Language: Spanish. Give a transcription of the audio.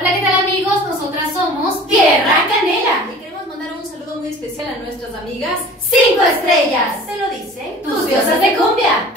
Hola, ¿qué tal amigos? Nosotras somos Tierra Canela. Y queremos mandar un saludo muy especial a nuestras amigas Cinco estrellas. Se lo dicen Tus diosas de cumbia.